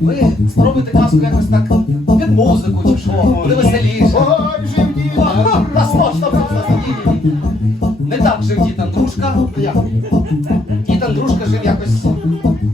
Ви спробуйте казку якось так під музику чи що, буде веселіше. Ой, жив дід. Ага, На стоп, стоп, стоп, стоп, ні, ні, ні. Не так жив дід Андрушка. Як? Дід Андрушка жив якось.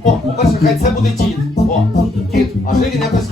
О, по-перше, хай це буде дід. О. А жив він якось.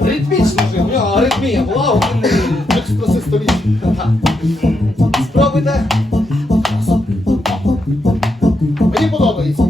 Ритмічно жив, у нього аритмія була, він не- Спробуйте. Мені подобається.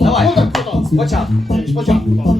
Давай. Так. Спочатку. Спочатку.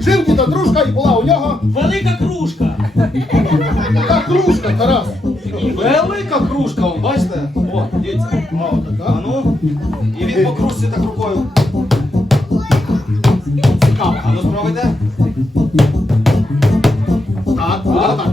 Жив діда дружка і була у нього Велика кружка. така кружка, Тарас. Велика кружка, бачите? О, дивіться. О, А ну. І він по кружці так рукою. Цікаво. А ну спробуйте. Так, так, так.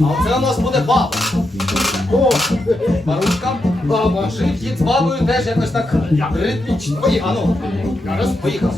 А оце у нас буде баба. О, Барушка. баба. Жив з бабою теж якось так ритмічно. Поїхав. Ну. Зараз поїхав.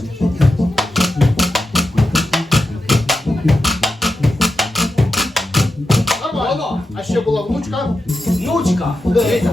А ще була внучка. Внучка. Дивіться.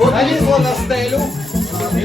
О, залізла на стелю. І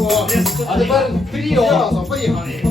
О, А тепер тріо. разом, поїхали.